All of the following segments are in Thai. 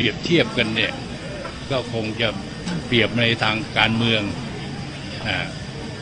เปรียบเทียบกันเนี่ยก็คงจะเปรียบในทางการเมืองอ่า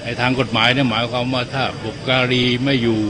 ในทางกฎหมายเนี่ยหมายความว่าถ้าบุกการีไม่อยู่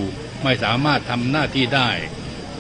ไม่สามารถทำหน้าที่ได้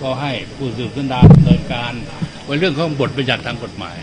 ก็ให้ผู้สืบสันดานดำเนินการเป็นเรื่องของบทบัญญัติทางกฎหมาย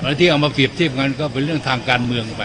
แล้วที่เอามาเปรียบเทียบกันก็เป็นเรื่องทางการเมืองไป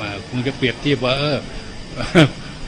มาคงจะเปรียบเทียบว่าเออ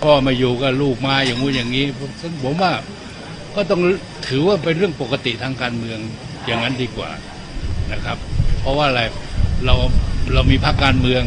พ่อมาอยู่ก็ลูกมาอย่างงู้นอย่างนี้ซึ่งผมว่า ก็ต้องถือว่าเป็นเรื่องปกติทางการเมืองอย่างนั้นดีกว่านะครับ เพราะว่าอะไรเราเรามีพรรคการเมือง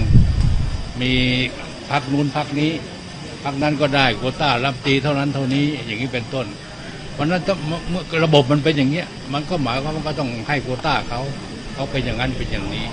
มีพรรคนู้นพรรคนี้พรรคนั้นก็ได้โควต้ารับตีเท่านั้นเท่านี้อย่างนี้เป็นต้น เพราะฉะนั้นถ้าเมื่อเมื่อระบบมันเป็นอย่างเงี้ยมันก็หมายความว่าก็ต้องให้โควต้าเขาเขาเป็นอย่างนั้นเป็นอย่างนี้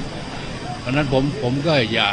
เพราะฉะนั้นผมผมก็อย่า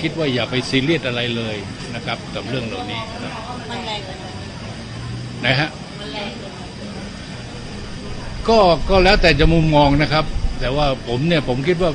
คิดว่าอย่าไปซีเรียสอะไรเลยนะครับ กับเรื่องเหล่านี้มันแรงเลยนะฮะมันแรงเลย ก็ก็แล้วแต่จะมุมมองนะครับ แต่ว่าผมเนี่ยผมคิดว่า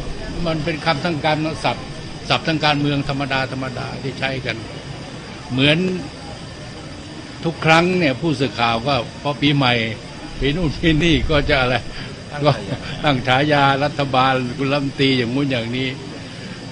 มันเป็นคำทางการศัพท์ศัพท์ทางการเมืองธรรมดาธรรมดาที่ใช้กัน เหมือนทุกครั้งเนี่ยผู้สื่อข่าวก็พอปีใหม่ปีนู่นปีนี่ก็จะอะไรก็ตั้งฉายารัฐบาลคุณรัฐมนตรีอย่างงู้นอย่างนี้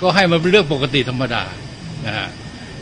ก็ให้มันเป็นเรื่องปกติธรรมดานะฮะ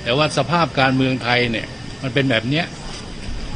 แต่ว่าสภาพการเมืองไทยเนี่ย มันเป็นแบบเนี้ย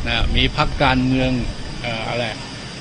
นะมีพักการเมืองเอ่ออะไร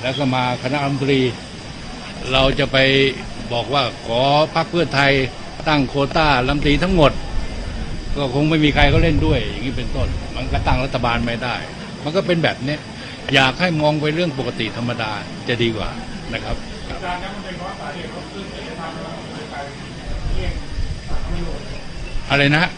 แล้วก็มาคณะรัฐมนตรี เราจะไปบอกว่าขอพักเพื่อไทยตั้งโคต้ารัฐมนตรีทั้งหมด ก็คงไม่มีใครเขาเล่นด้วย อย่างนี้เป็นต้น มันก็ตั้งรัฐบาลไม่ได้ มันก็เป็นแบบนี้อยากให้มองไปเรื่องปกติธรรมดาจะดีกว่านะครับอะไรนะฮะ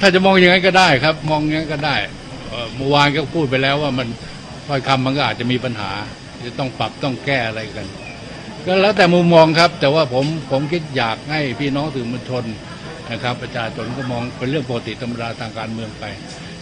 ถ้าจะมองอย่างนั้นก็ได้ครับ มองอย่างนั้นก็ได้เอ่อเมื่อวานก็พูดไปแล้วว่ามันถ้อยคำมันก็อาจจะมีปัญหา จะต้องปรับต้องแก้อะไรกัน ก็แล้วแต่มุมมองครับ แต่ว่าผมผมคิดอยากให้พี่น้องสื่อมวลชนนะครับ ประชาชนก็มองเป็นเรื่องปกติธรรมดาทางการเมืองไป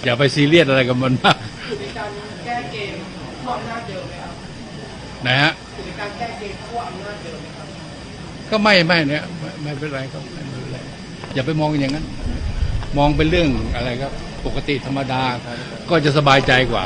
อย่าไปซีเรียสอะไรกับมันมากอยู่ในการแก้เกมขั้วอำนาจเดิมไหมครับนะฮะอยู่ในการแก้เกมขั้วอำนาจเดิมไหมครับก็ไม่ไม่เนี่ยไม่ไม่เป็นไรก็ไม่เป็นไรอย่าไปมองอย่างนั้น มองเป็นเรื่องอะไรครับ ปกติธรรมดาก็จะสบายใจกว่า